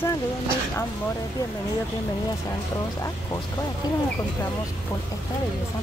Saludos mis amores, bienvenidos, bienvenidas sean todos a Costco. Aquí nos encontramos con esta belleza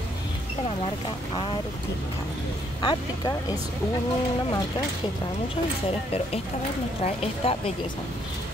de la marca Artica. Artica es una marca que trae muchos enseres, pero esta vez nos trae esta belleza.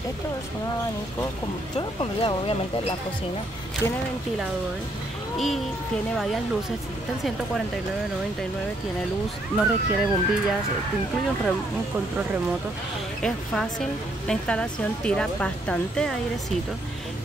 Esto es un abanico, como yo lo pondría obviamente en la cocina, tiene ventilador y tiene varias luces, está en 149.99, tiene luz, no requiere bombillas, incluye un, control remoto, es fácil, la instalación tira bastante airecito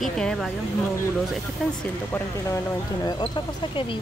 y tiene varios módulos, este está en 149.99. Otra cosa que vi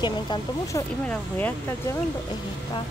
que me encantó mucho y me la voy a estar llevando es esta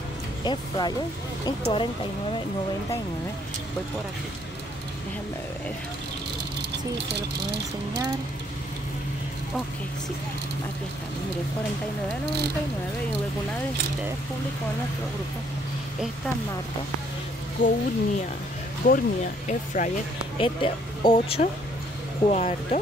Air Fryer en 49.99, voy por aquí, déjenme ver si se lo puedo enseñar. Ok, sí, aquí está, miren, 49.99 y alguna de ustedes publicó en nuestro grupo esta marca Gournia, Gournia Air Fryer, este 8 cuartos.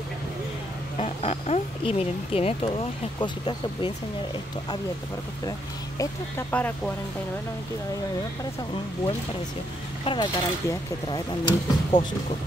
Ah, ah, ah. Y miren, tiene todas las cositas, se voy a enseñar esto abierto para que ustedes Esto está para 49.99 y a mí me parece un buen precio para las garantías que trae también Costco.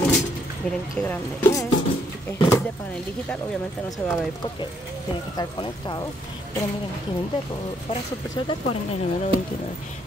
Miren, miren qué grande es es de panel digital, obviamente no se va a ver porque tiene que estar conectado. Pero miren, tienen de todo. Para su de 49.99.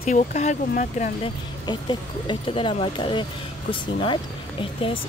Si buscas algo más grande, este, este es de la marca de Cuisinart. Este es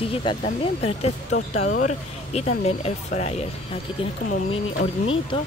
digital también, pero este es tostador y también el fryer. Aquí tienes como un mini hornito.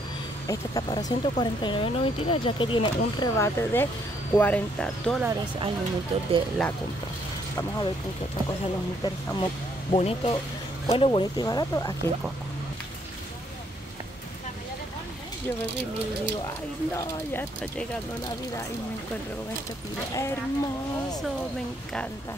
Este está para 149.99 ya que tiene un rebate de 40 dólares al momento de la compra. Vamos a ver con qué otra cosa nos interesamos. Bonito bueno, bonito y barato aquí en Coco. Yo me vine y digo, ay no, ya está llegando Navidad y me encuentro con este pino hermoso, me encanta.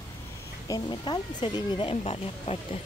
En metal y se divide en varias partes.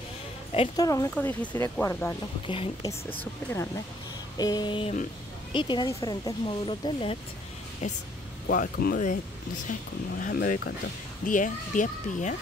Esto lo único difícil es guardarlo porque es súper grande. Eh, y tiene diferentes módulos de LED. Es como de, no sé, como déjame ver cuánto, 10, 10 pies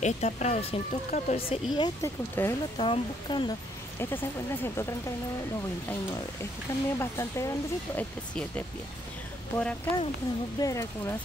está para 214 y este que ustedes lo estaban buscando este se encuentra en 139.99 este también es bastante grandecito este 7 pies. Por acá podemos ver algunas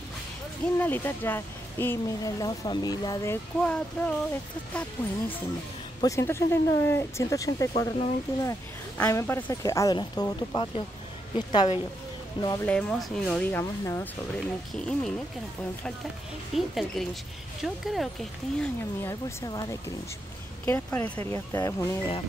guirnalitas ya y miren la familia de 4 esto está buenísimo. Por 189 184.99 a mí me parece que adornas todo tu patio y está bello no hablemos y no digamos nada sobre Mickey y Minnie que no pueden faltar y del Grinch. Yo creo que este año mi árbol se va de Grinch. ¿Qué les parecería a ustedes una idea?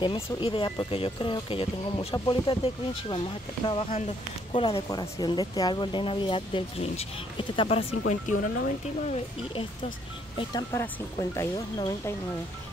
Denme su idea porque yo creo que yo tengo muchas bolitas de Grinch y vamos a estar trabajando con la decoración de este árbol de Navidad del Grinch. Este está para $51.99 y estos están para $52.99.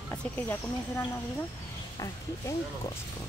Así que ya comienza la Navidad aquí en Costco.